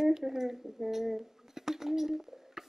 Oh.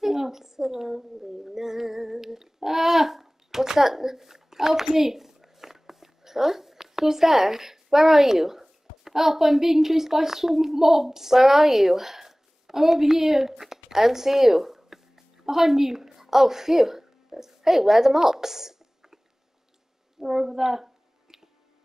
It's a lovely night. Ah, What's that? help me. Huh? Who's there? Where are you? Help, I'm being chased by some mobs. Where are you? I'm over here, I don't see you. behind you. Oh, phew. Hey, where are the mobs? They're over there.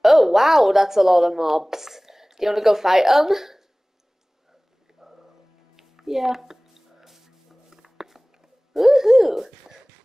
Oh, wow, that's a lot of mobs. Do you want to go fight them? Yeah. Woohoo!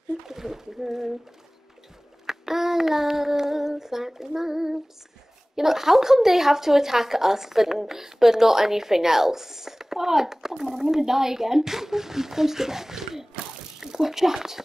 I love fighting mobs. You know, how come they have to attack us but but not anything else? Ah, on, I'm gonna die again. I'm close to death. Watch out.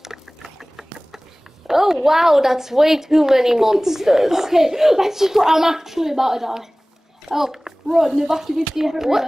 Oh wow, that's way too many monsters. Okay, let's just. I'm actually about to die. Oh, Run! Evacuate the area. what?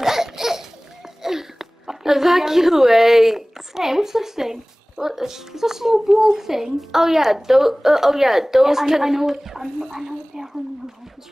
Evacuate the area. Evacuate. Hey, what's this thing? What? It's a small ball thing. Oh yeah, those. Uh, oh yeah, those Yeah, I, can. I know what I know, I know what they are. I know what this.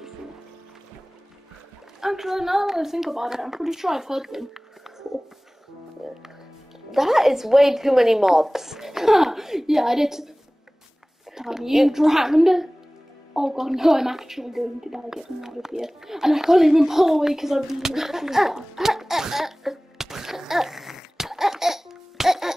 Actually, now that I think about it, I'm pretty sure I've heard them. That is way too many mobs. yeah, I did. Damn you, drowned. Oh god, no, I'm actually going to die getting out of here. And I can't even pull away because I'm down.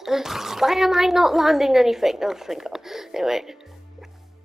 Why am I not landing anything? Oh, thank God. Anyway.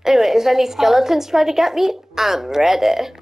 Anyway, if any skeletons try to get me, I'm ready.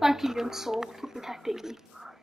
Thank you, young soul, for protecting me.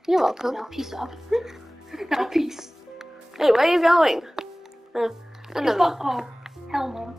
You're welcome. Now, peace out. now, peace. Hey, where are you going? Don't know. not- oh, hell no.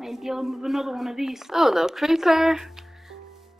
I ain't dealing with another one of these. Oh no, creeper.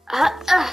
Uh, uh.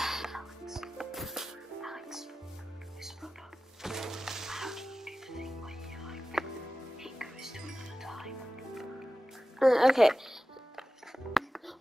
Uh, okay.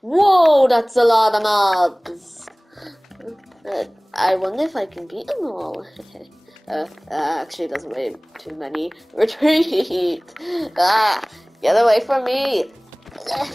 Whoa, that's a lot of mobs. Uh, I wonder if I can beat them all. uh, uh, actually, there's way too many. Retreat! Ah, get away from me! Uh,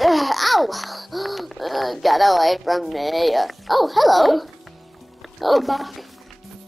ow! Uh, get away from me! Uh, oh, hello! I'm Oh, back.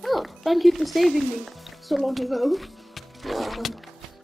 oh. Thank you for saving me so long ago. Um,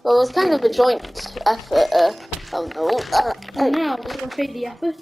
well, it was kind of a joint effort. Uh, oh no. Uh, uh, now, to repay the effort,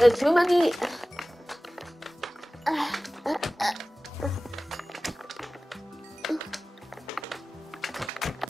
uh, too many.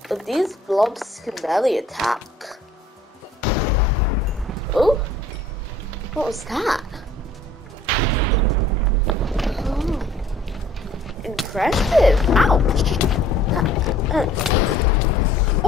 But these blobs can barely attack. Oh, what was that? Oh, impressive! Ouch!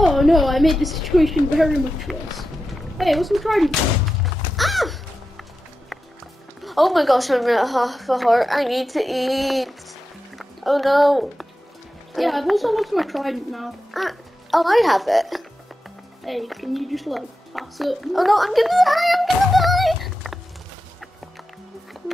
Oh no, I made the situation very much worse. Hey, what's my trident? Ah! Oh my gosh, I'm at half a heart. I need to eat. Oh no. Yeah, I've also lost my trident now. Ah. Oh, I have it. Hey, can you just like pass it? Oh no, I'm gonna die. I'm gonna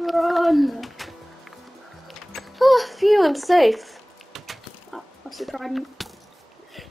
die. Run! Oh, phew, I'm safe. Ah, that's the trident.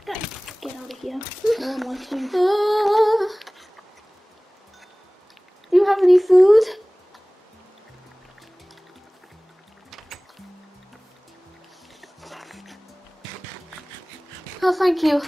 Guys, get out of here. No one likes you. Do you have any food? Oh, thank you.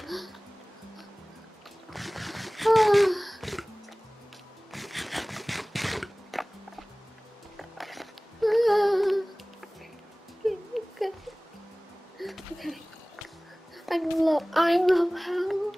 I'm low. I'm low health.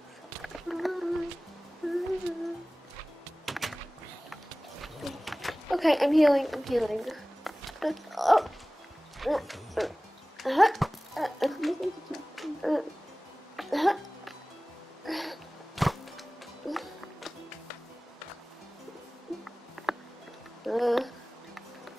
Okay, I'm healing. I'm healing. Oh. Uh -huh. Uh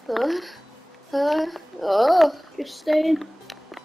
-huh. Uh oh. You're staying,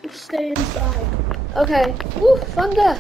you're staying inside. Okay. Woo, thunder.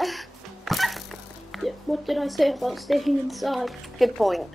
What did I say about staying inside? Good point.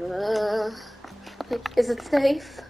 Uh, Is it safe?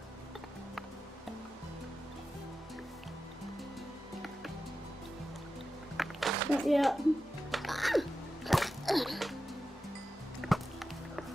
Not yet.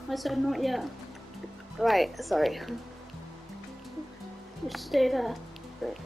I said not yet. Right, sorry. Just stay there. Right.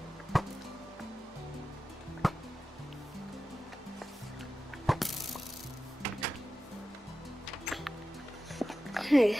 Hey.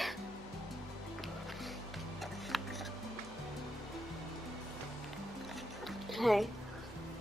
Hey.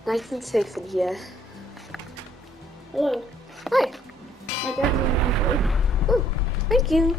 Nice and safe in here. Hello. Hi. I got you an. Oh, thank you.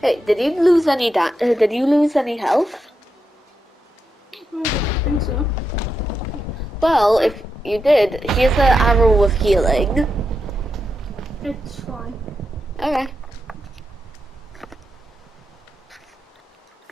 Hey, did you lose any da- uh, did you lose any health? I don't think so. Well, if you did, here's an arrow with healing. It's fine. Okay.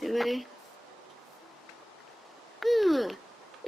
Anyway. Hmm.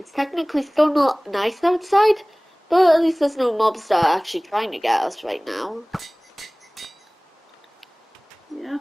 It's technically still not nice outside, but at least there's no mobs that are actually trying to get us right now. Yeah.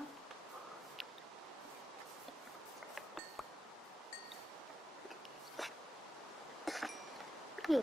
Hmm.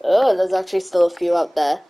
Oh, there's actually still a few out there.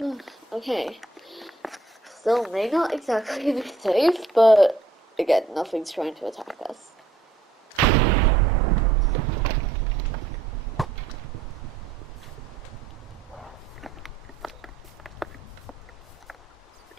Okay. Still may not exactly be safe, but again, nothing's trying to attack us.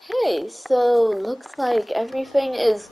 Hey, so looks like everything is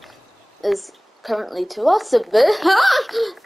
is currently to us a bit.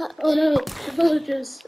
Oh no, the villagers.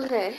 okay.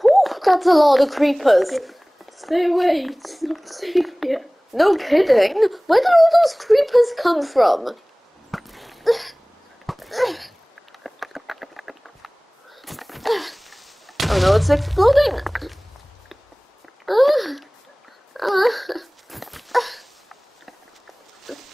Whew, that's a lot of creepers. Stay away, it's not safe here. No kidding. Where did all those creepers come from? It's exploding.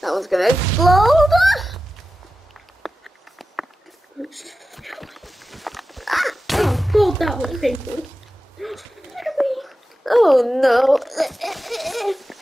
That one's gonna explode. Oh god, that was painful. Oh no.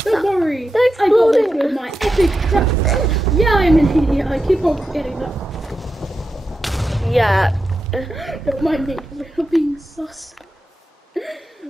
Don't worry, They're I got this with my epic trap. Yeah, I'm an idiot, I keep on forgetting that. Yeah. Don't mind me, I'm being sus.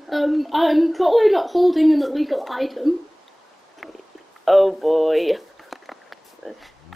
Um, I'm probably not holding an illegal item. Oh boy.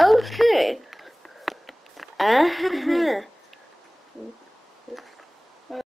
Okay. Ah,